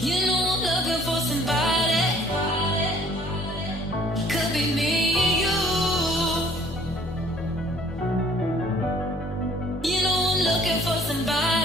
You know I'm looking for somebody. Could be me and you. You know I'm looking for somebody.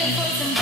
looking for some